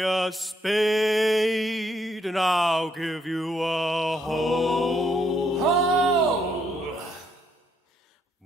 a spade and I'll give you a hole. Hole!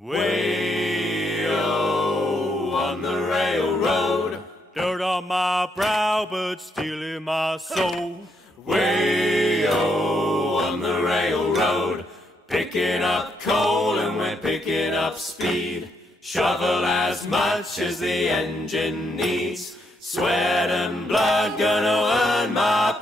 Way on the railroad, dirt on my brow, but still in my soul. Way on the railroad, picking up coal and we're picking up speed. Shovel as much as the engine needs. Sweat and blood gonna earn my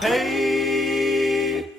pay.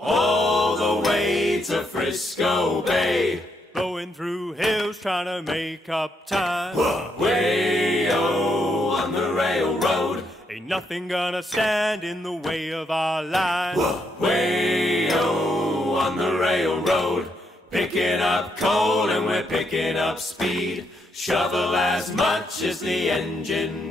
All the way to Frisco Bay. Blowing through hills trying to make up time. Way-o on the railroad. Ain't nothing gonna stand in the way of our line. Way-o on the railroad. Picking up coal and we're picking up speed. Shovel as much as the engine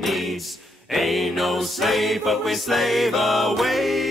needs. Ain't no slave, but we slave away.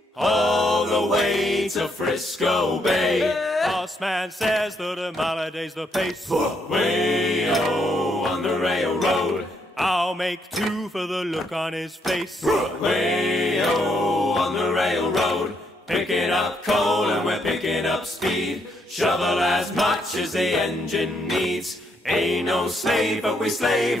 All the way to Frisco Bay. Boss man says that a mile a day's the pace. Way on the railroad. I'll make two for the look on his face. Way on the railroad. Picking up coal and we're picking up speed. Shovel as much as the engine needs. Ain't no slave, but we slave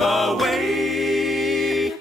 away.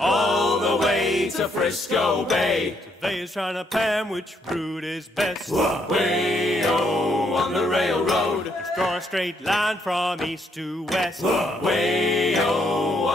All the way to Frisco Bay. They is trying to plan which route is best. Way o on the railroad. Just draw a straight line from east to west. Way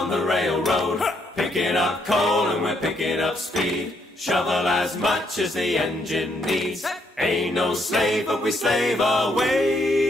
on the railroad. Picking up coal and we're picking up speed. Shovel as much as the engine needs. Ain't no slave, but we slave away.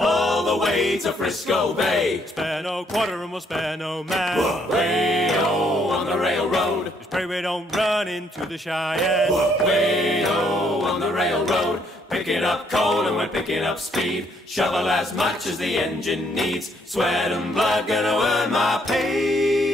All the way to Frisco Bay. Spare no quarter and we'll spare no man. Way on the railroad. Just pray we don't run into the Cheyenne. Way on the railroad. Picking up coal and we're picking up speed. Shovel as much as the engine needs. Sweat and blood gonna earn my pay.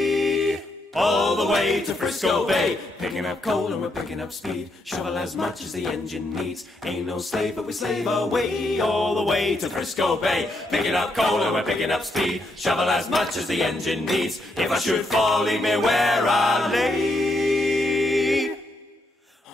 All the way to Frisco Bay. Picking up coal and we're picking up speed. Shovel as much as the engine needs. Ain't no slave, but we slave away. All the way to Frisco Bay. Picking up coal and we're picking up speed. Shovel as much as the engine needs. If I should fall, leave me where I lay.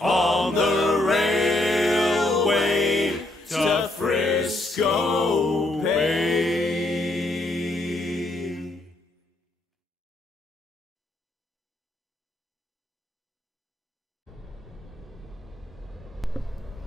On the railway to Frisco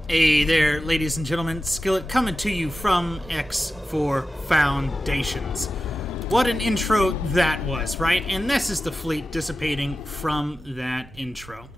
Hey there, ladies and gentlemen. Skillet coming to you from X4 Foundations. What an intro that was, right? And this is the fleet dissipating from that intro.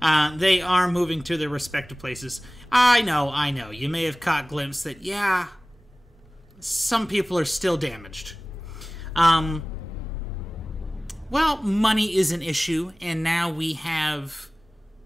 Uh, they are moving to their respective places. I know, I know. You may have caught glimpse that, yeah, some people are still damaged. Um, well, money is an issue, and now we have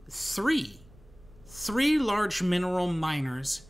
three three large mineral miners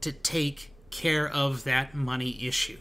to take care of that money issue.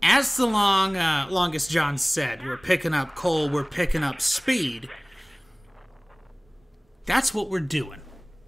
As the long uh, longest John said, we're picking up coal, we're picking up speed. That's what we're doing.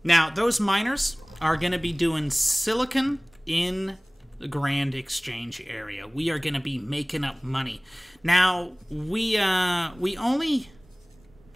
Now, those miners are going to be doing silicon in the Grand Exchange area. We are going to be making up money. Now, we uh we only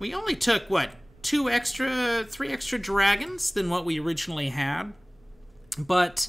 we only took what two extra, three extra dragons than what we originally had. But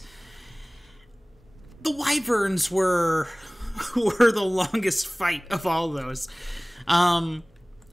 the wyverns were were the longest fight of all those. Um,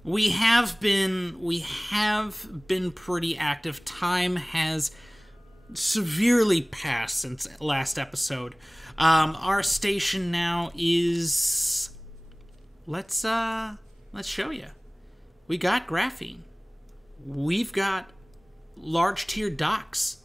we have been we have been pretty active. Time has severely passed since last episode. Um, our station now is let's uh let's show you. We got graphene we've got large tier docks.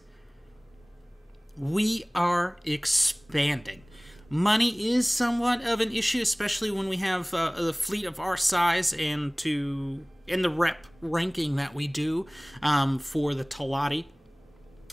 We are expanding. Money is somewhat of an issue, especially when we have uh, a fleet of our size and to in the rep ranking that we do um, for the Teladi.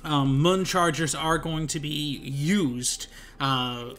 Um, moon chargers are going to be used. Uh,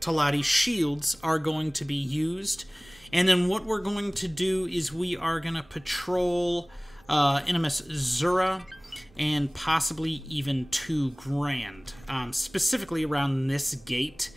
Teladi shields are going to be used. And then what we're going to do is we are going to patrol uh, Ianamus Zura, and possibly even two Grand, um, specifically around this gate,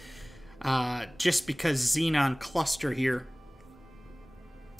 uh, just because Xenon Cluster here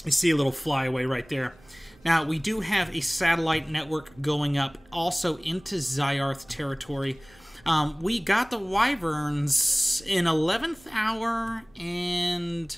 You see a little flyaway right there. Now, we do have a satellite network going up also into Zyarth territory. Um, we got the Wyverns in 11th hour and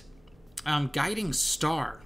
um, Guiding Star,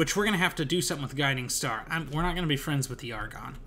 which we're going to have to do something with Guiding Star. I'm, we're not going to be friends with the Argon.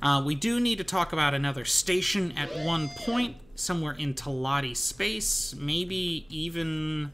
Uh, we do need to talk about another station at one point, somewhere in Teladi space, maybe even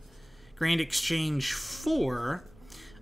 Grand Exchange 4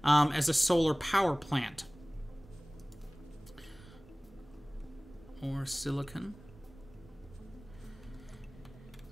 um, as a solar power plant. Or silicon.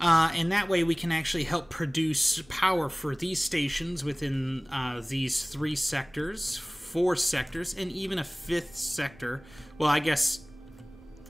Uh, and that way we can actually help produce power for these stations within uh, these three sectors, four sectors, and even a fifth sector. Well, I guess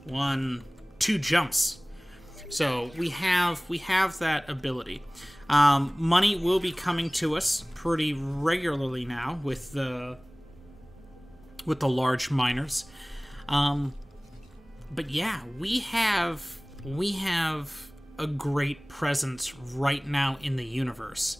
one, two jumps. So we have we have that ability. Um, money will be coming to us pretty regularly now with the with the large miners. Um, but yeah, we have we have a great presence right now in the universe.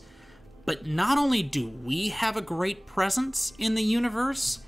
But not only do we have a great presence in the universe,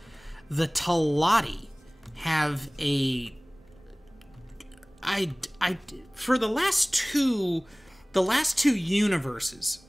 the Teladi have a I I for the last two the last two universes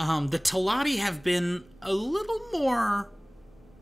um, the Teladi have been a little more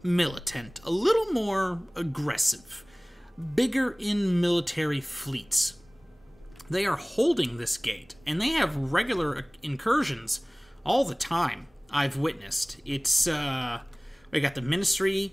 militant, a little more aggressive, bigger in military fleets. They are holding this gate, and they have regular incursions all the time. I've witnessed. It's uh, they got the ministry,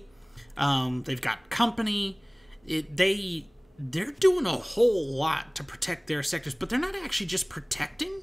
um, they've got company. It, they they're doing a whole lot to protect their sectors, but they're not actually just protecting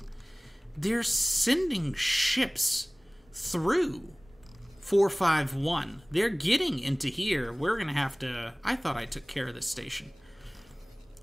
they're sending ships through 451. They're getting into here. We're going to have to. I thought I took care of this station.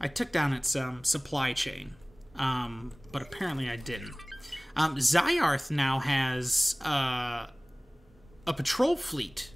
I took down its um, supply chain, um, but apparently I didn't. Um, Zyarth now has uh, a patrol fleet.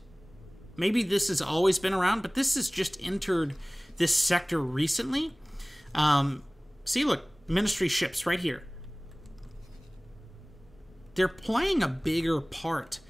Maybe this has always been around, but this has just entered this sector recently. Um, see, look, ministry ships right here they're playing a bigger part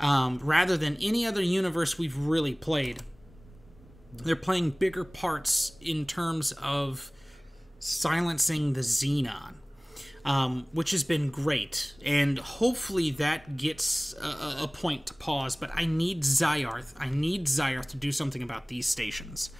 um, rather than any other universe we've really played. They're playing bigger parts in terms of silencing the Xenon, um, which has been great. And hopefully that gets a, a, point to pause. But I need Zyarth. I need Zyarth to do something about these stations.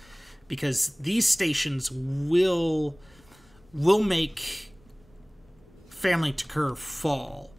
Because these stations will will make Family Tkr fall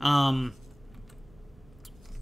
um,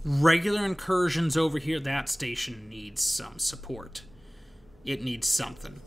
regular incursions over here, that station needs some support. It needs something.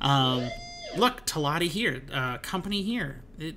Um, look, Teladi here, uh, company here. It,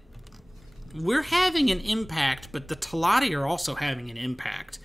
we're having an impact, but the Teladi are also having an impact.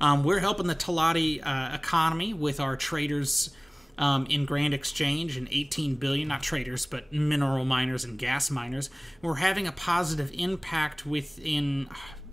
Um, we're helping the Teladi uh, economy with our traders um, in Grand Exchange and 18 billion, not traders, but mineral miners and gas miners. We're having a positive impact within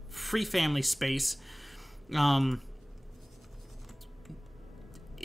free family space. Um,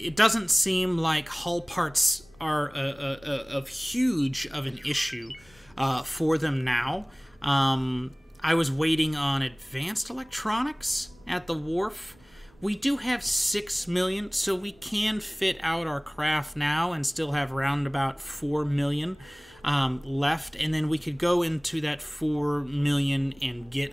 it doesn't seem like hull parts are of huge of an issue uh, for them now. Um, I was waiting on advanced electronics at the wharf. We do have six million, so we can fit out our craft now and still have round about four million um, left, and then we could go into that four million and get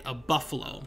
a buffalo.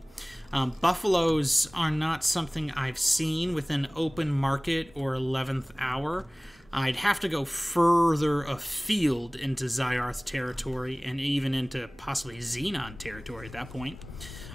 Um, buffaloes are not something I've seen with an open market or 11th hour. I'd have to go further afield into Zyarth territory and even into possibly Xenon territory at that point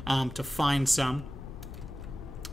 um, to find some.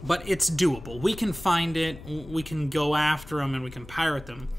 But it's doable. We can find it, we can go after them, and we can pirate them.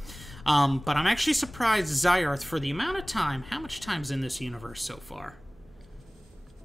Um, but I'm actually surprised Zyarth for the amount of time. How much time's in this universe so far?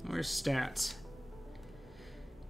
Where's stats?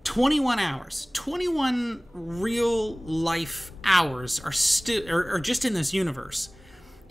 21 hours. 21 real life hours are still are, are just in this universe.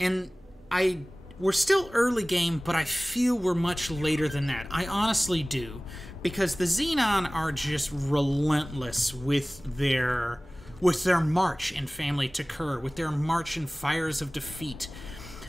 And I we're still early game, but I feel we're much later than that. I honestly do. Because the Xenon are just relentless with their with their march in Family Tkr, with their march in Fires of Defeat.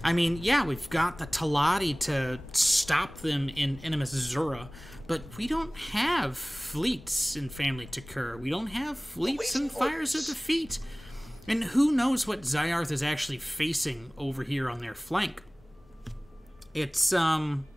I mean, yeah, we've got the Teladi to stop them in Ianamus Zura, but we don't have fleets in Family to Takur. We don't have fleets in Fires of Defeat. And who knows what Zyarth is actually facing over here on their flank. It's, um...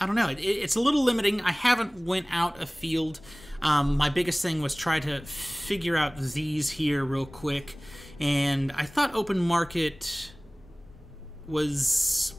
I don't know. It, it's a little limiting. I haven't went out afield. Um, my biggest thing was try to figure out these here real quick. And I thought open market was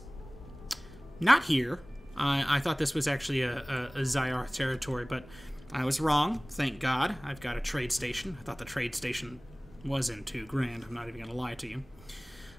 not here. I, I thought this was actually a, a, a Zyarth territory, but I was wrong. Thank God. I've got a trade station. I thought the trade station was in two grand. I'm not even going to lie to you.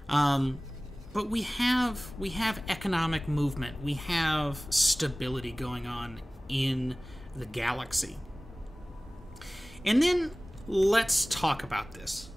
Um, but we have we have economic movement. We have stability going on in the galaxy. And then let's talk about this.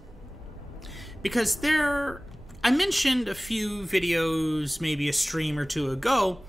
Because there I mentioned a few videos, maybe a stream or two ago,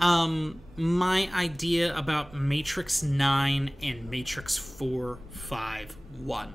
um, my idea about Matrix 9 and Matrix 451.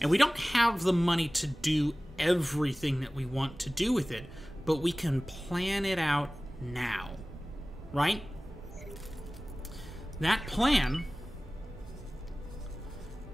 And we don't have the money to do everything that we want to do with it, but we can plan it out now. Right? That plan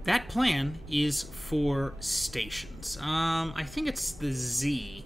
that plan is for stations. Um, I think it's the Z.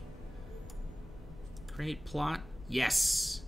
Create plot. Yes.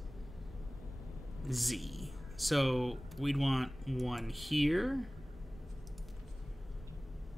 Z. So we'd want one here.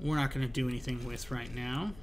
We're not going to do anything with right now.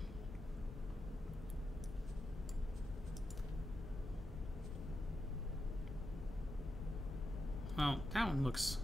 Well, that one looks...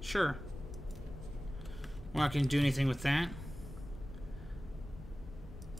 Sure. We're not going to do anything with that.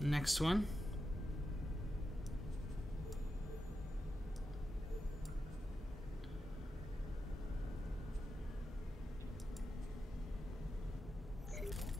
Next one.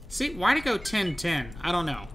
See, why to go 10-10? I don't know.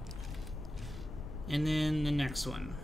And then the next one.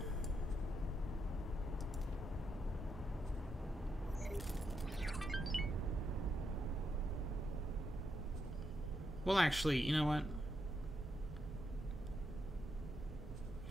Well, actually, you know what?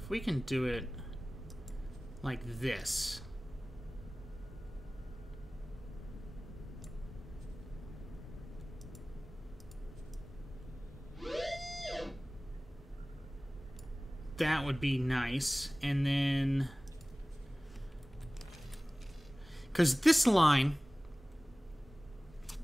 If we can do it like this. That would be nice. And then... Because this line...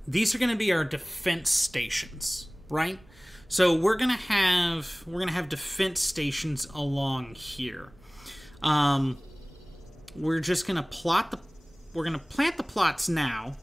These are going to be our defense stations right? So we're gonna have we're gonna have defense stations along here. Um, we're just gonna plot the we're gonna plant the plots now.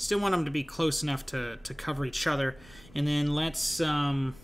Still want them to be close enough to, to cover each other. And then let's, um,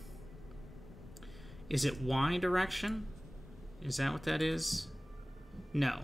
is it Y direction? Is that what that is? No.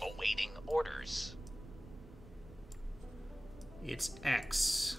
Awaiting orders. It's X.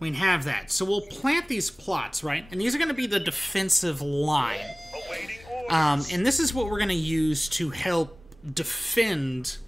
We can have that. So we'll plant these plots, right? And these are going to be the defensive line. Um, and this is what we're going to use to help defend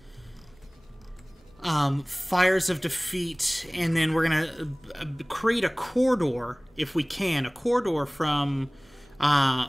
um, fires of defeat, and then we're gonna uh, create a corridor if we can, a corridor from uh,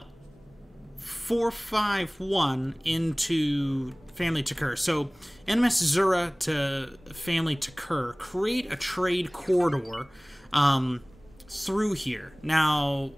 four five one into Family Takur. So Ianamus Zura to Family Takur. Create a trade corridor um, through here. Now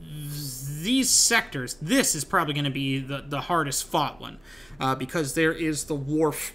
these sectors, this is probably going to be the, the hardest fought one uh, because there is the wharf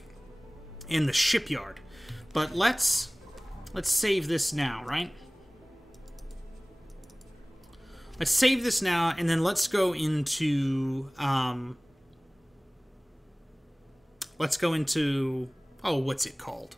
in the shipyard. But let's let's save this now, right? Let's save this now, and then let's go into um, let's go into oh, what's it called?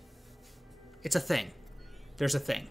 It's a thing. There's a thing.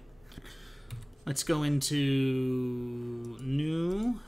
Let's go into new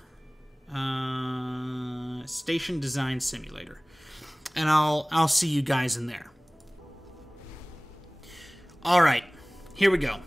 uh, station design simulator. and I'll I'll see you guys in there. All right, here we go.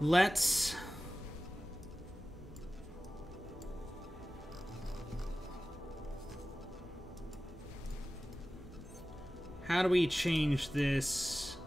Let's. How do we change this?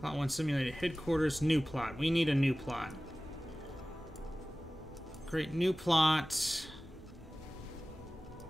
Plot 1 simulated headquarters, new plot. We need a new plot. Great, new plot.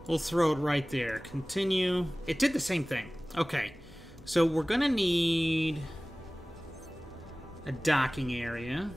We'll throw it right there. Continue. It did the same thing. Okay. So we're gonna need a docking area.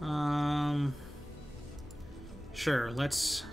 Um, sure, let's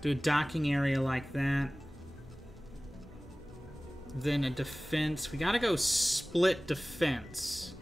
do a docking area like that. Then a defense. We gotta go split defense.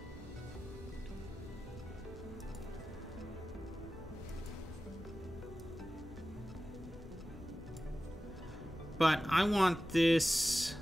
But I want this...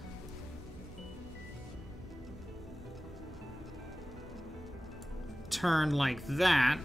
Turn like that.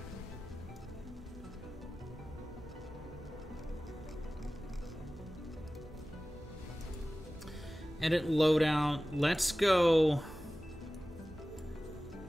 Edit loadout. Let's go...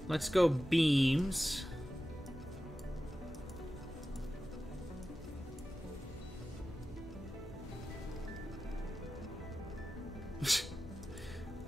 Let's go beams.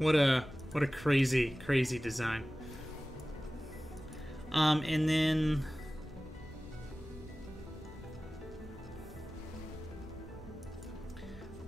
What a what a crazy crazy design. Um, and then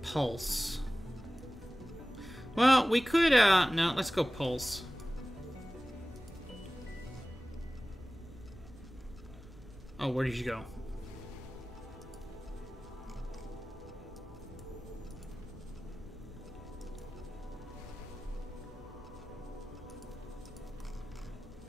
pulse. Well, we could uh no, let's go pulse. Oh, where did you go?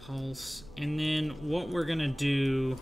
Pulse. And then what we're going to do...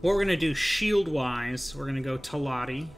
What we're going to do shield-wise, we're going to go Teladi.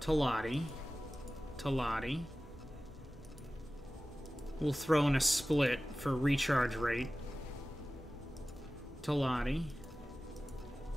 Teladi. Teladi. We'll throw in a split for recharge rate. Teladi.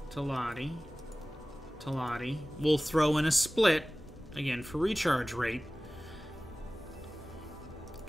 Teladi. Teladi. We'll throw in a split, again, for recharge rate.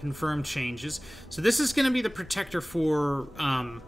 Confirm changes. So this is going to be the protector for um,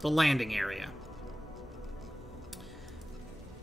the landing area.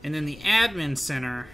And then the admin center...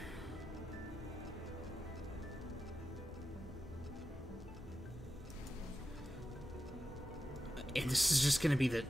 And this is just going to be the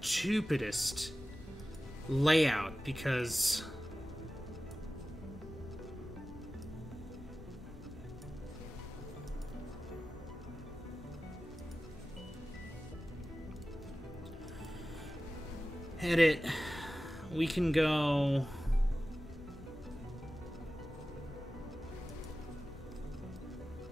stupidest layout because... edit, we can go...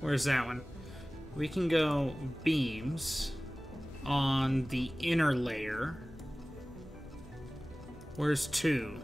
Where's that one? We can go beams on the inner layer. Where's two?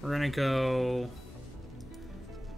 We're gonna go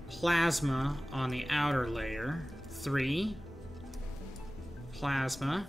plasma on the outer layer. Three. Plasma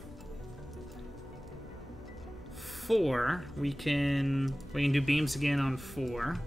four, we can we can do beams again on four.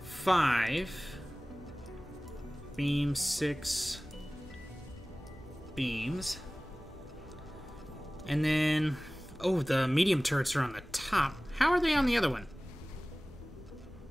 Five. Beam six beams. And then oh the medium turrets are on the top. How are they on the other one?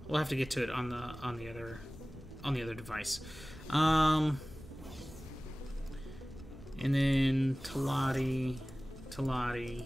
We'll have to get to it on the on the other on the other device. Um and then Teladi, Teladi.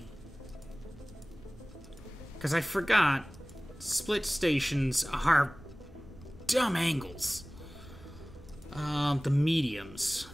Because I forgot, split stations are dumb angles. Um, the mediums.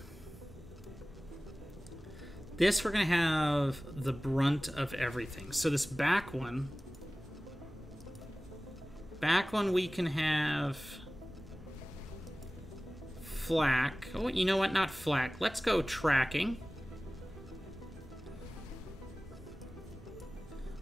This, we're going to have the brunt of everything. So this back one, back one we can have flak. Oh, you know what? Not flak. Let's go tracking.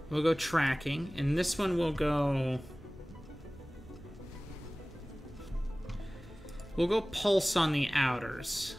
We'll go tracking. And this one will go... We'll go pulse on the outers.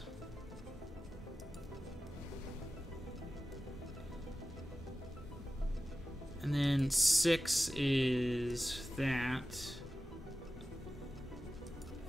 And then six is that.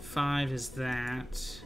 Five is that.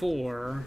Four.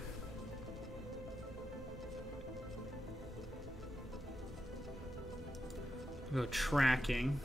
Go tracking.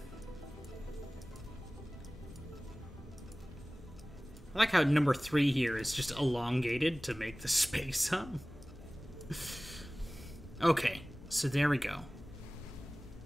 I like how number three here is just elongated to make the space up. okay, so there we go.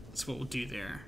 That's what we'll do there.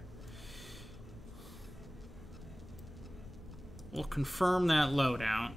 We'll confirm that loadout.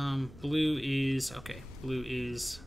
Um, blue is, okay, blue is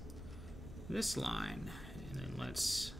this line. And then let's...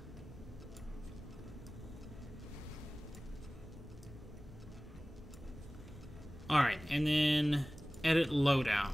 Alright, and then edit loadout.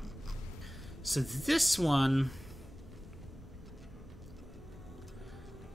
So this one...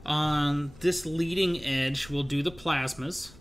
On this leading edge, we'll do the plasmas.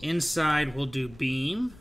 Inside, we'll do beam.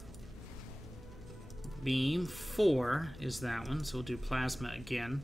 Beam. Four is that one, so we'll do plasma again.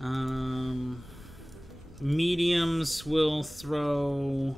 Um, mediums will throw...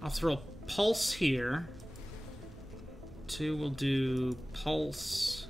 I'll throw pulse here. Two will do pulse.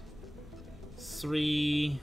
Three...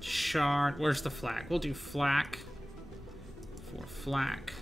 Shard. Where's the flak? We'll do flak. Flak.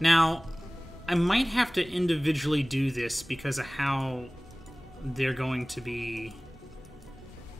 Now, I might have to individually do this because of how they're going to be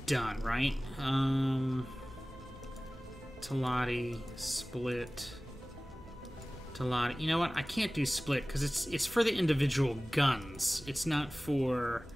done, right? Um, Teladi, split, Teladi. You know what? I can't do split because it's it's for the individual guns. It's not for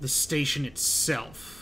the station itself.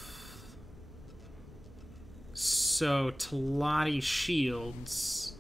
So Teladi shields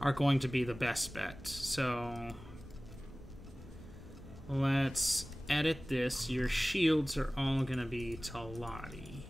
are going to be the best bet. So let's edit this. Your shields are all going to be Teladi.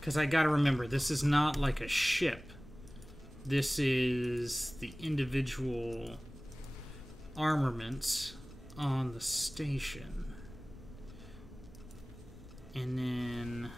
Because I got to remember, this is not like a ship. This is the individual armaments on the station. And then...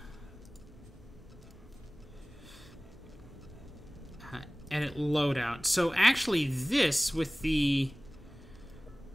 edit loadout. So actually this with the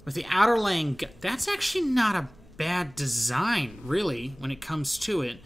with the outer laying that's actually not a bad design really when it comes to it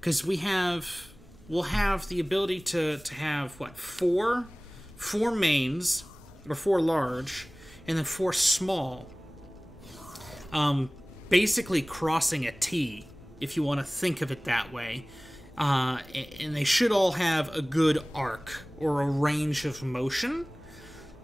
because we have we'll have the ability to to have what four four mains or four large and then four small um basically crossing a T if you want to think of it that way uh, and they should all have a good arc or a range of motion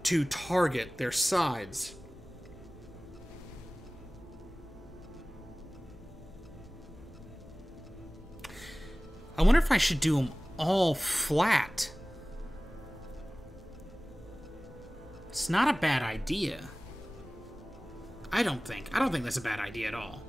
to target their sides. I wonder if I should do them all flat. It's not a bad idea. I don't think. I don't think that's a bad idea at all.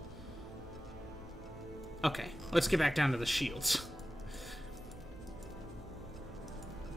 Okay, let's get back down to the shields.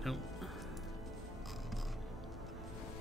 Nope.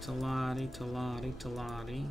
Teladi, Teladi, Teladi,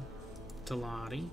Teladi.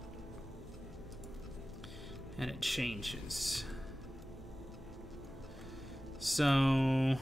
And it changes. So...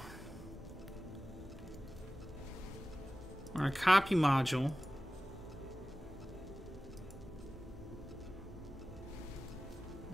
Our copy module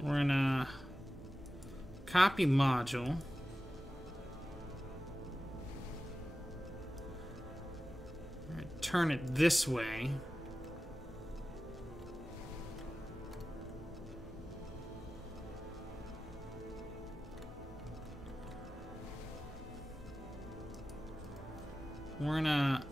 we're gonna copy module turn it this way. we're gonna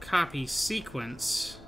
copy sequence.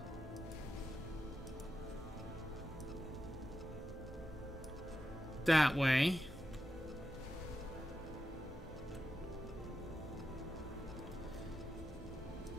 That way.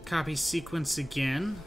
Copy sequence again.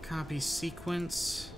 Copy sequence.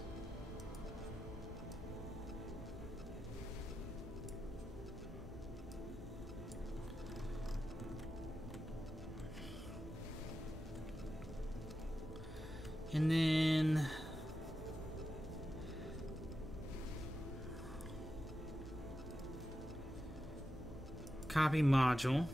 And then copy module.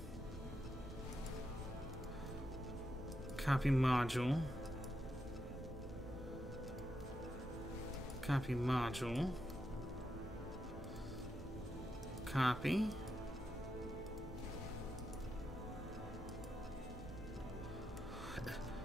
Copy module. Copy module. Copy.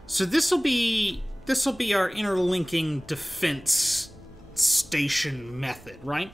So this will be this will be our interlinking defense station method, right?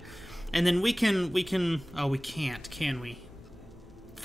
And then we can we can oh we can't, can we?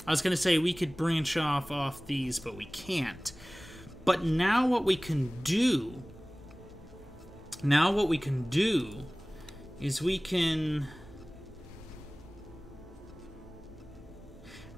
I was gonna say we could branch off off these, but we can't. But now what we can do now what we can do is we can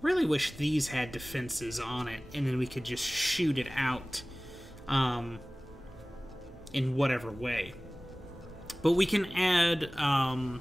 really wish these had defenses on it and then we could just shoot it out um, in whatever way but we can add um,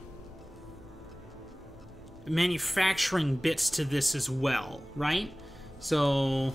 manufacturing bits to this as well right so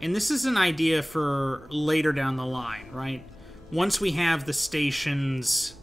And this is an idea for later down the line, right? Once we have the stations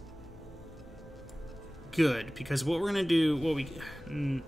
good, because what we're going to do, what we...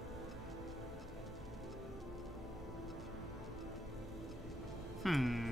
hmm...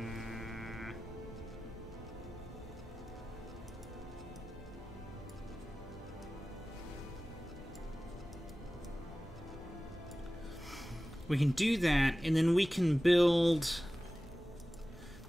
We can do that, and then we can build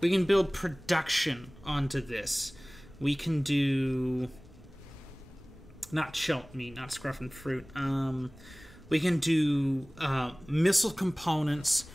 we can build production onto this. We can do not Chelt meat, not Scruffin fruit. Um, we can do uh, missile components.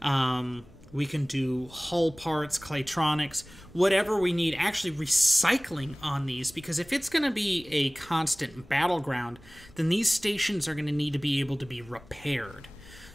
Um, we can do hull parts, claytronics, whatever we need. Actually, recycling on these because if it's going to be a constant battleground, then these stations are going to need to be able to be repaired.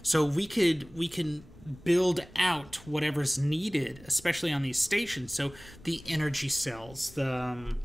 So we could we can build out whatever's needed, especially on these stations. So the energy cells, the um,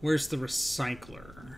where's the recycler?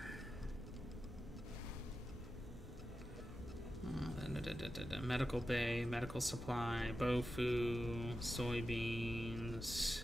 Medical bay, medical supply, Bofu, soybeans,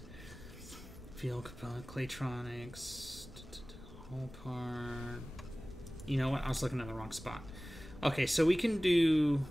field component, claytronics, whole part. You know what? I was looking at the wrong spot. Okay, so we can do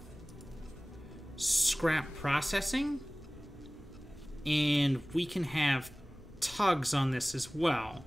scrap processing. And we can have tugs on this as well.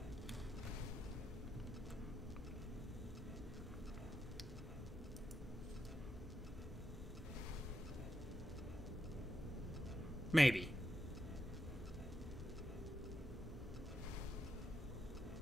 Maybe.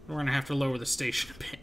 We're gonna have to lower the station a bit.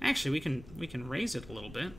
Actually, we can we can raise it a little bit.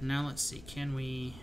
Now let's see, can we...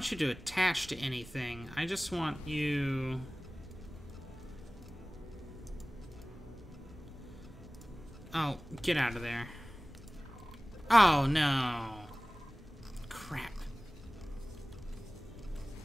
want you to attach to anything. I just want you... Oh, get out of there. Oh, no. Crap.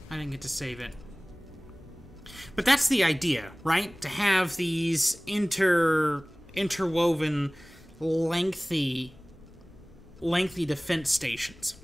I didn't get to save it. But that's the idea, right? To have these inter interwoven lengthy lengthy defense stations.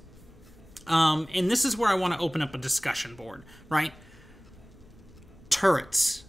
Um, and this is where I want to open up a discussion board, right? Turrets.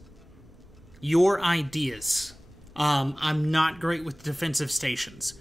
Your ideas. Um, I'm not great with defensive stations.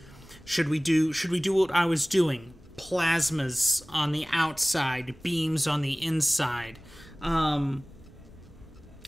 Should we do should we do what I was doing? Plasmas on the outside, beams on the inside. Um,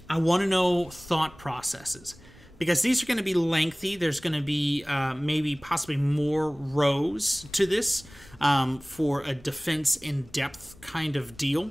I want to know thought processes because these are going to be lengthy. There's going to be uh, maybe possibly more rows to this um, for a defense in depth kind of deal.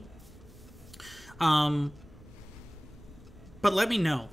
Um, but let me know.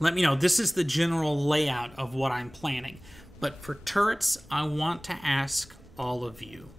Let me know. This is the general layout of what I'm planning. But for turrets, I want to ask all of you.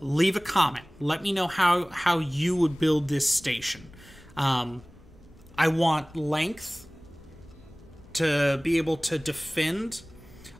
Leave a comment. Let me know how, how you would build this station. Um, I want length to be able to defend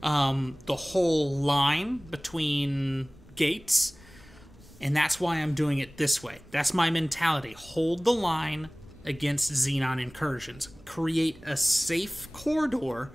um, the whole line between gates. And that's why I'm doing it this way. That's my mentality. Hold the line against Xenon incursions. Create a safe corridor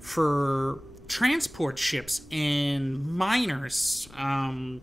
for transport ships and miners. Um,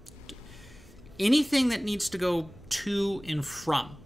anything that needs to go to and from.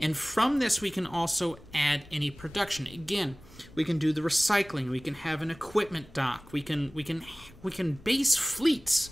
And from this, we can also add any production. Again, we can do the recycling. We can have an equipment dock. We can we can we can base fleets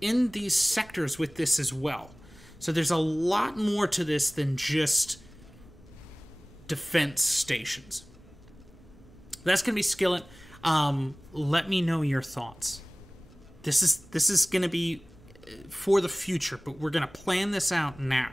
in these sectors with this as well. So there's a lot more to this than just defense stations. That's gonna be Skillet. Um, let me know your thoughts. This is this is gonna be uh, for the future, but we're gonna plan this out now.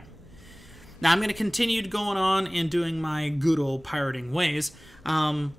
Now I'm going to continue going on and doing my good old pirating ways. Um,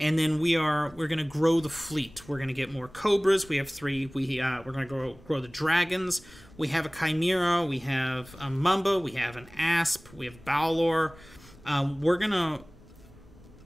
and then we are we're going to grow the fleet. We're going to get more cobras. We have three. We uh, we're going to grow grow the dragons. We have a chimera. We have a mamba. We have an asp. We have Balor. Um, we're gonna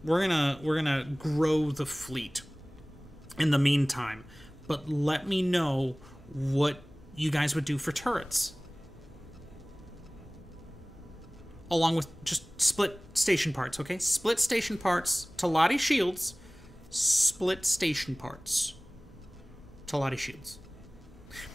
we're gonna we're gonna grow the fleet. In the meantime, but let me know what you guys would do for turrets. Along with just split station parts, okay? Split station parts, Teladi shields, split station parts, Teladi shields.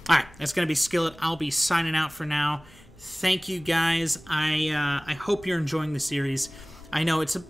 All right, that's gonna be Skillet. I'll be signing out for now. Thank you guys. I uh, I hope you're enjoying the series. I know it's a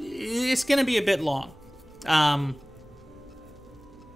it's gonna be a bit long. Um,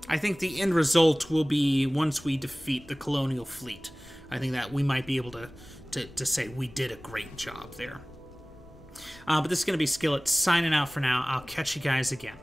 I think the end result will be once we defeat the colonial fleet. I think that we might be able to to, to say we did a great job there. Uh, but this is going to be Skillet signing out for now. I'll catch you guys again.